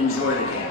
Enjoy the game.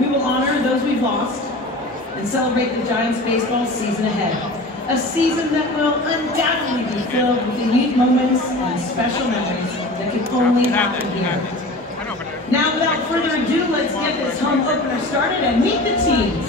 We will honor those we've lost and celebrate the Giants baseball season ahead. A season that will undoubtedly be filled with unique moments and special memories that can only happen here. Now, without further ado, let's get this home opener started and meet the teams.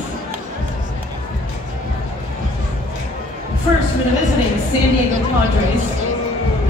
First, for the visiting San Diego Padres,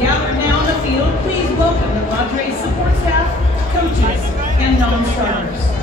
gathered now on the field, please welcome the Padres support staff, coaches, and non-starters.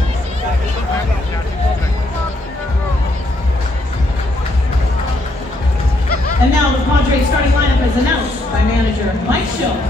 And now the Padres starting lineup is announced by manager Mike Shildt.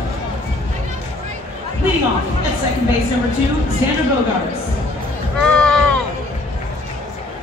Leading off at second base, number two, Xander Bogaerts.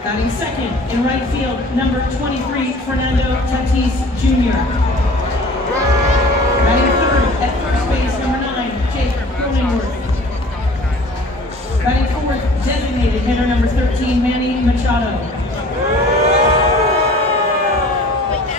Batting second in right field, number 23, Fernando Tatis Jr. hitter number 13, Manny Machado.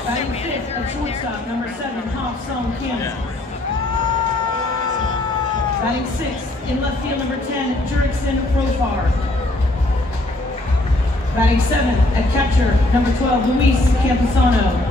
Batting fifth at shortstop, number seven, Ha Sung Kim. Batting sixth in left field, number 10, Jurickson Profar. Batting seventh at catcher, number 12, Luis Campusano.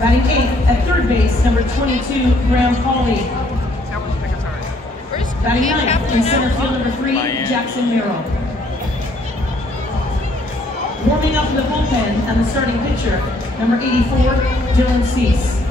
Batting eighth at third base, number 22, Graham Pauley. Batting ninth in center field, number three, Jackson Merrill. Warming up in the bullpen and the starting pitcher, number 84, Dylan Cease.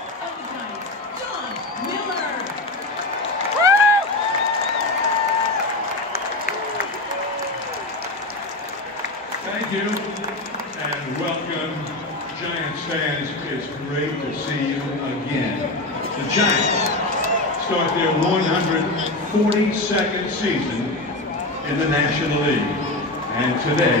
Today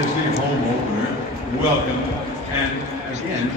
is the home opener. Welcome. And again,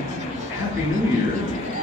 Happy New Year.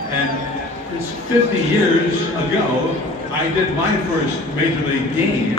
And it's 50 years ago, I did my first Major League game.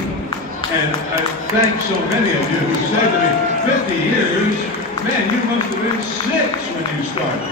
And I thank so many of you who said to me, 50 years? Man, you must have been six when you started.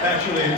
Actually,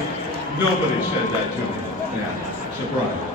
nobody said that to me. Yeah, surprise.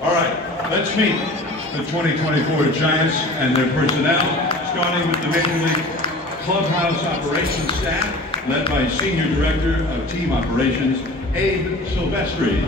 All right, let's meet the 2024 Giants and their personnel, starting with the Major League Clubhouse Operations staff, led by Senior Director of Team Operations, Abe Silvestri.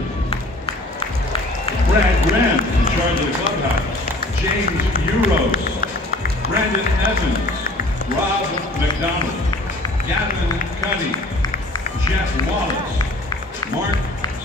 Brad Graham, in charge of the clubhouse. James Euros. Brandon Evans. Rob McDonald. Gavin Cuddy. Jeff Wallace. Mark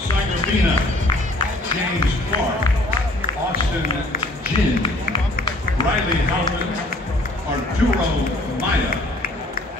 Sagarbina. James Clark. Austin Jin. Riley Howard. Arturo Maya.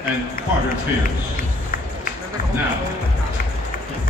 And Carter Pierce. Now,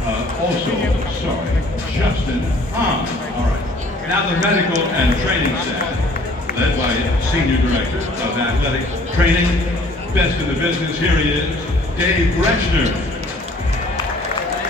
uh, also, sorry, Justin Hahn. All right. Now the medical and training staff, led by Senior Director of Athletics Training, best in the business. Here he is, Dave Groeschner.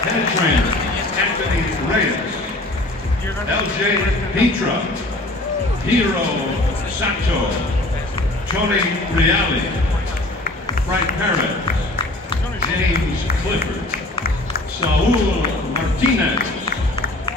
Head trainer, Anthony Reyes. LJ Petra. Hiro Sato. Tony Reale. Frank Perez. James Clifford. Saul Martinez.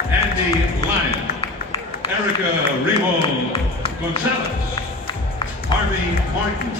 Andy Lyon. Erica Remo Gonzalez. Harvey Martin.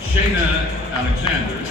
Shayna Alexander.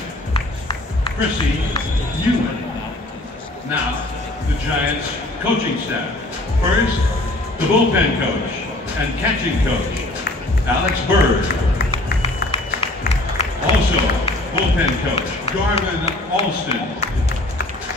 Chrissy Ewan. Now, the Giants coaching staff. First, the bullpen coach and catching coach, Alex Burg. Also, bullpen coach, Garvin Alston.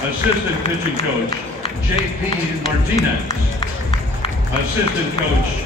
Assistant pitching coach, J.P. Martinez. Assistant coach,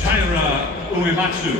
Taira Uematsu.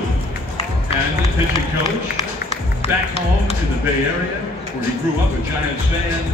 And pitching coach, back home in the Bay Area, where he grew up a Giants fan,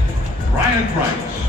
Bryan Price.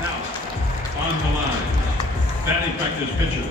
Now, on the line, batting practice pitcher,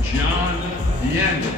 John Yandle.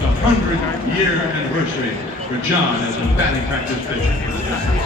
The 100-year anniversary for John as a batting practice pitcher for the Giants.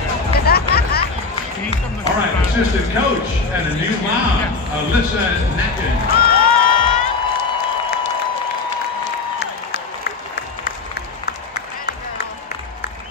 All right, assistant coach and a new mom, Alyssa Nathan.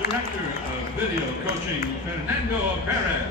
Director of Video Coaching, Fernando Perez.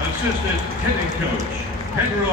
Assistant Hitting Coach, Pedro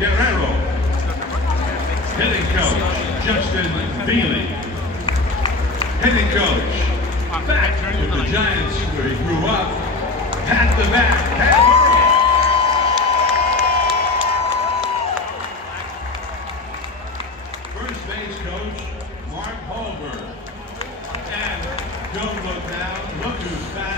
Guerrero. Hitting Coach, Justin Viele. Hitting Coach, back to the Giants where he grew up, Pat the Bat, Pat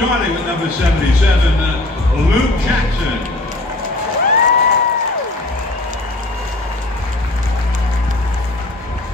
starting with number 77, uh, Luke Jackson.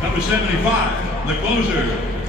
Number 75, the closer,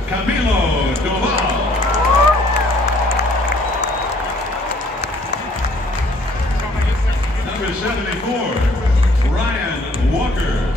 Camilo Doval. Number 74, Ryan Walker.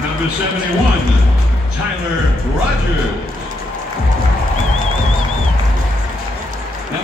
Number 71, Tyler Rogers.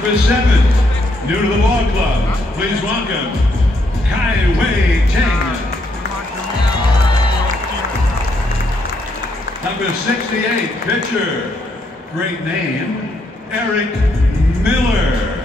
Number 7, new to the ball club, please welcome Kai Wei Cheng. Number 68, pitcher, great name, Erik Miller.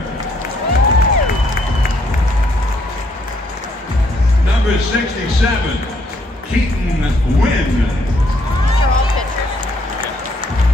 Number 67, Keaton Winn. These are all pictures.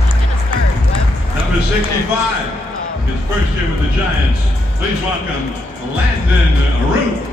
Who's gonna start? Webb? Number 65, his first year with the Giants. Please welcome Landen Roupp.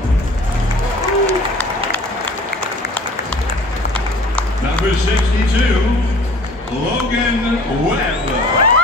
Number 62, Logan Webb.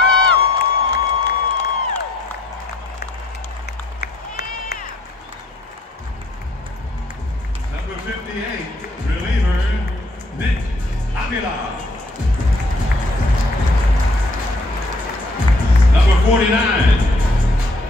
49.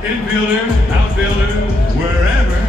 Infielder, outfielder, wherever,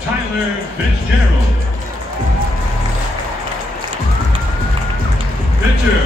Tyler Fitzgerald. Pitcher,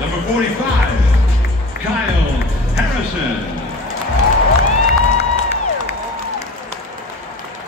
number 45, Kyle Harrison.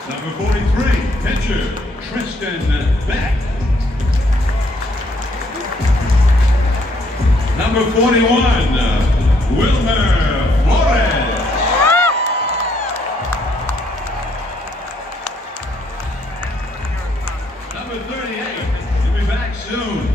Number 43, pitcher, Tristan Beck. Number 41, Wilmer Number 38, he'll be back soon,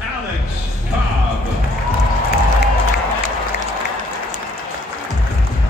Alex Cobb.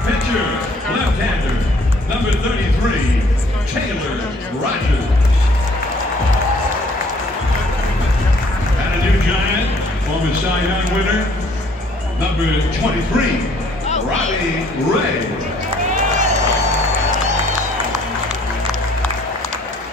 Pitcher, left-hander, number 33, Taylor Rogers. And a new giant, former Cy Young winner, number 23, Ray.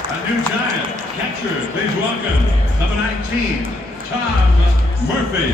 A new giant, catcher, please welcome, number 19, Tom Murphy.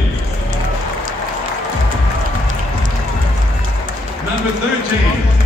Number 13,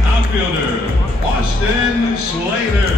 outfielder, Austin Slater.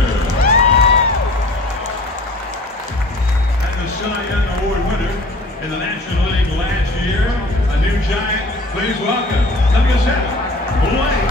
And the Cy Young Award winner in the National League last year, a new giant, please welcome, number seven, Blake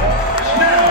Snell.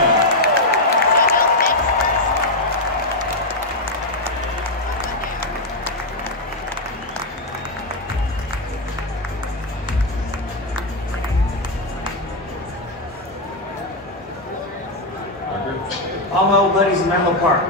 All my old buddies in Menlo Park.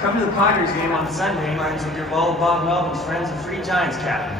Come to the Padres game on Sunday and learn some of all of Bob Melvin's friends and free Giants cap.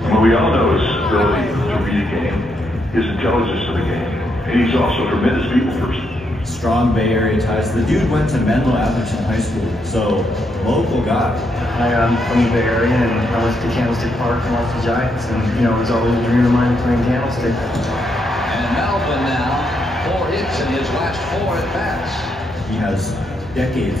What we all know is his ability to read a game, his intelligence to the game, and he's also a tremendous people person. strong Bay Area ties. The dude went to Menlo Atherton High School, so local guy. I, I'm from the Bay Area and I went to Candlestick Park and watched the Giants and, you know, it was always a dream of mine to play in Candlestick. And Melvin now, four hits in his last four at bats. He has decades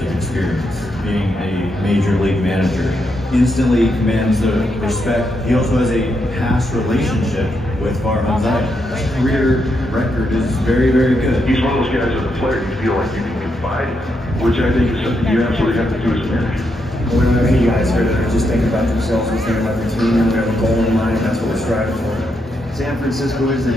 of experience being a major league manager. Instantly commands the respect. He also has a past relationship with Farhan Zaid. His career record is very, very good. He's one of those guys as a player you feel like you can confide in, which I think is something you absolutely have to do as a manager. We don't have any guys here that are just thinking about themselves, we're thinking about their team, and we have a goal in mind, and that's what we're striving for. San Francisco is the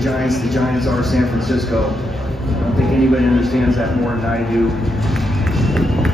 Giants, the Giants are San Francisco. I don't think anybody understands that more than I do.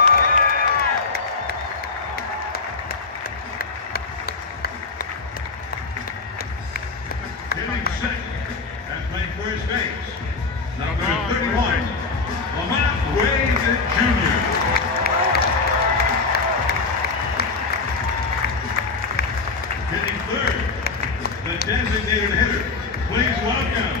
The designated hitter. Please welcome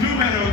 número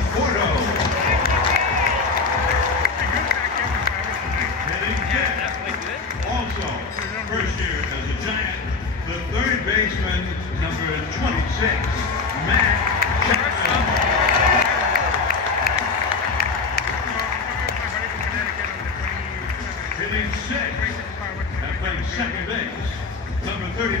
39,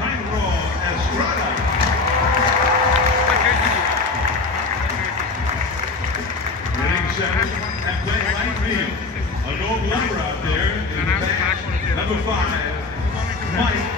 Thairo Estrada. Hitting seventh and playing right field. A out there in the back. Number five, Mike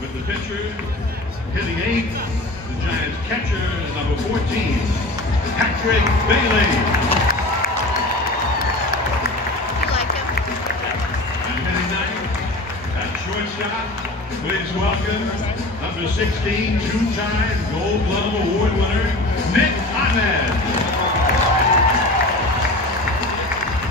with the pitcher, hitting eighth, the Giants catcher, is number 14, Patrick Bailey. You like him? And hitting ninth, at shortstop, please welcome number 16, two-time Gold Glove Award winner,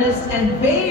earnest and bathe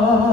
Oh.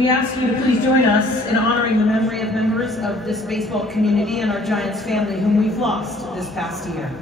We ask you to please join us in honoring the memory of members of this baseball community and our Giants family whom we've lost this past year.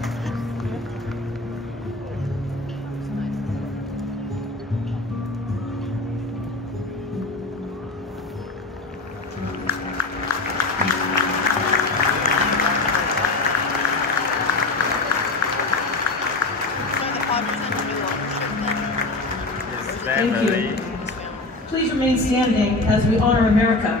As we honor America.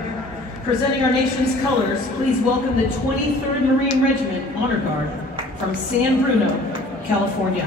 Presenting our nation's colors, please welcome the 23rd Marine Regiment Honor Guard from San Bruno, California.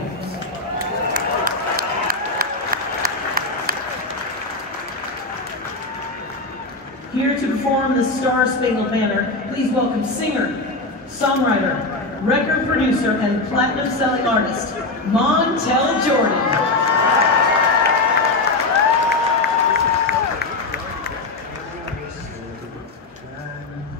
Here to perform the Star Spangled Banner, please welcome singer, songwriter, record producer, and platinum selling artist, Montell Jordan.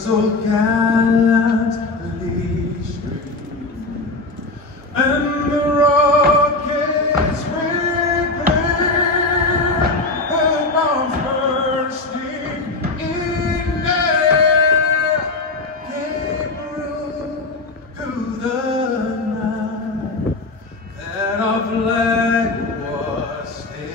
So gallantly